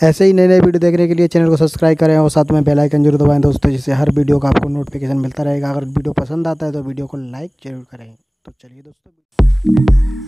ऐसे ही नए नए वीडियो देखने के लिए चैनल को सब्सक्राइब करें और साथ में बेल आइकन ज़रूर दबाएँ दोस्तों जिससे हर वीडियो का आपको नोटिफिकेशन मिलता रहेगा। अगर वीडियो पसंद आता है तो वीडियो को लाइक ज़रूर करें। तो चलिए दोस्तों।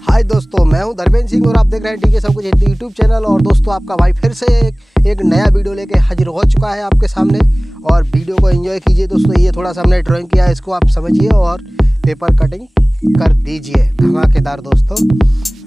हाय दोस्तों मैं हूँ धर्मेंद्र सिंह और आप देख रहे हैं डी के सब कुछ हिंदी यूट्यूब चैनल और दोस्तों आपका भाई फिर से एक, एक नया वीडियो लेके हाजिर हो चुका है आपके सामने। और वीडियो को एंजॉय कीजिए दोस्तों ये थोड़ा सा हमने ड्राइंग किया है इसको आप समझिए और पेपर कटिंग कर दीजिए। धमाकेदार दोस्तों।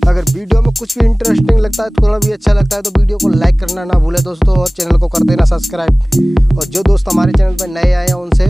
अगर वीडियो में कुछ भी इंटरेस्टिंग लगता है, थोड़ा भी अच्छा लगता है तो वीडियो को लाइक करना ना भूले दोस्तों, और चैनल को कर देना सब्सक्राइब और जो दोस्त हमारे चैनल पर नए आए हैं, उनसे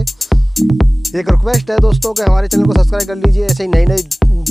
एक रिक्वेस्ट है दोस्तों कि हमारे चैनल को सब्सक्राइब कर लीजिए। ऐसे ही नई नई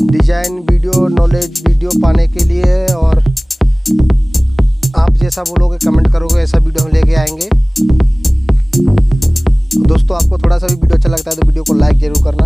डिज़ाइन वीडियो नॉलेज वीडियो पाने के लिए, और आप जैसा बोलोगे कमेंट करोगे, ऐसा वीडियो हम लेके आएँगे। दोस्तों, आपको थोड़ा सा भी वीडियो अच्छा लगता है तो वीडियो को लाइक ज़रूर करना।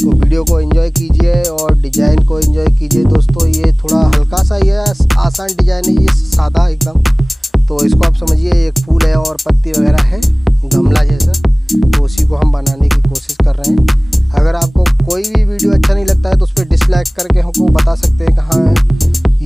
तो वीडियो को एंजॉय कीजिए और डिज़ाइन को एंजॉय कीजिए। दोस्तों, ये थोड़ा हल्का सा ये आसान डिज़ाइन है, ये सादा एकदम। तो इसको आप समझिए, एक फूल है और पत्ती वगैरह है, गमला जैसा। तो उसी को हम बनाने की कोशिश कर रहे हैं। अगर आपको कोई भी वीडियो अच्छा नहीं लगता है तो उस पर डिसलाइक करके हमको बता सकते हैं कहाँ है।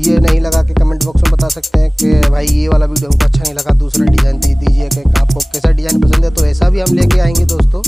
ये नहीं लगा के कमेंट बॉक्स में बता सकते हैं कि भाई ये वाला वीडियो हमको अच्छा नहीं लगा, दूसरा डिज़ाइन दे दीजिए कि आपको कैसा डिज़ाइन पसंद है तो ऐसा भी हम लेके आएँगे दोस्तों।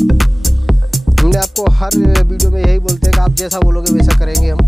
हमने आपको हर वीडियो में यही बोलते हैं कि आप जैसा बोलोगे वैसा करेंगे हम।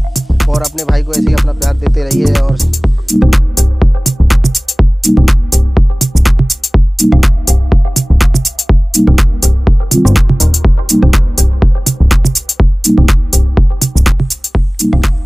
और अपने भाई को ऐसे ही अपना प्यार देते रहिए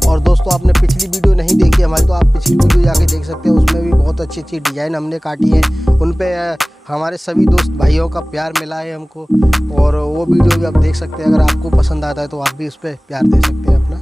और दोस्तों, आपने पिछली वीडियो नहीं देखी हमारी तो आप पिछली वीडियो जाके देख सकते हैं। उसमें भी बहुत अच्छी अच्छी डिज़ाइन हमने काटी है। उन पर हमारे सभी दोस्त भाइयों का प्यार मिला है हमको, और वो वीडियो भी आप देख सकते हैं, अगर आपको पसंद आता है तो आप भी उस पर प्यार दे सकते हैं अपना।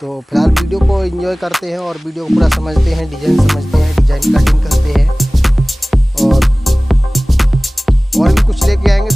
तो फ़िलहाल वीडियो को एंजॉय करते हैं और वीडियो को पूरा समझते हैं डिज़ाइन समझते हैं डिज़ाइन कटिंग करते हैं। और और भी कुछ लेके आएँगे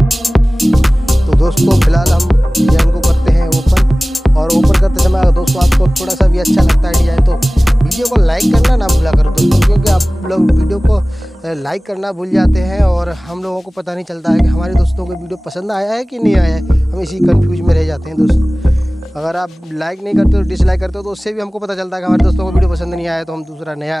ओपन करते समय दोस्तों, आपको थोड़ा सा भी अच्छा लगता है डिज़ाइन तो वीडियो को लाइक करना ना भूला करो, दोस्तों, क्योंकि आप लोग वीडियो को लाइक करना भूल जाते हैं और हम लोगों को पता नहीं चलता है कि हमारे दोस्तों को वीडियो पसंद आया है कि नहीं आया है। हम इसी कन्फ्यूज़ में रह जाते हैं, दोस्तों। अगर आप लाइक नहीं करते हो डिसलाइक करते हो तो उससे भी हमको पता चलता है कि हमारे दोस्तों को वीडियो पसंद नहीं आया तो हम दूसरा नया,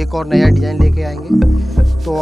एक और नया डिज़ाइन लेके आएँगे। तो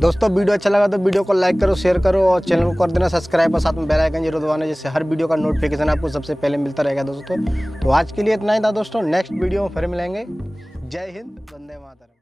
दोस्तों, वीडियो अच्छा लगा तो वीडियो को लाइक करो शेयर करो और चैनल को कर देना सब्सक्राइब और साथ में बेल आइकन ज़रूर दबाना जिससे हर वीडियो का नोटिफिकेशन आपको सबसे पहले मिलता रहेगा दोस्तों। तो आज के लिए इतना ही था दोस्तों नेक्स्ट वीडियो में फिर मिलेंगे। जय हिंद, वंदे मातरम।